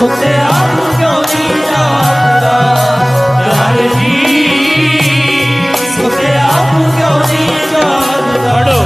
ਸੁਤਿਆ ਨੂੰ ਕਿਉਂ ਨਹੀਂ ਜਾਗਦਾ ਯਾਰ ਜੀ ਸੁਤਿਆ ਨੂੰ ਕਿਉਂ ਨਹੀਂ ਜਾਗਦਾ ਪੜੋ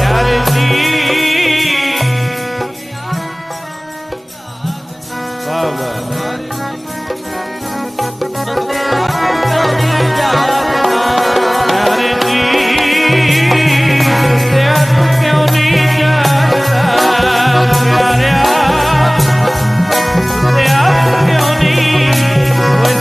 ਯਾਰ ਜੀ। ਵਾਹ ਵਾਹ।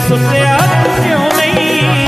ਸੁੱਤਿਆ ਤੂੰ ਕਿਉਂ ਨਹੀਂ?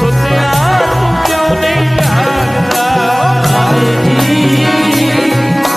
ਸੁੱਤਿਆ ਤੂੰ ਕਿਉਂ ਨਹੀਂ ਜਾਗਦਾ?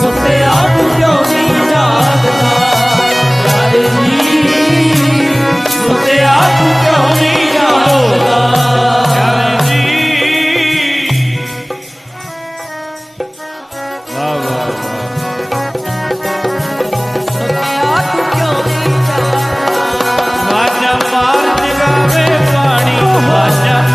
ਸੁੱਤਿਆ ਤੂੰ ਕਿਉਂ ਨਹੀਂ ਜਾਗਦਾ? ਯਾਰੇ ਜੀ ਸੁੱਤਿਆ ਤੂੰ ਕਿਉਂ ਨਹੀਂ ਜਾਗਦਾ? ਯਾਰੇ ਜੀ। ਵਾਹ ਵਾਹ।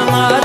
I'm on,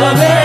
come on.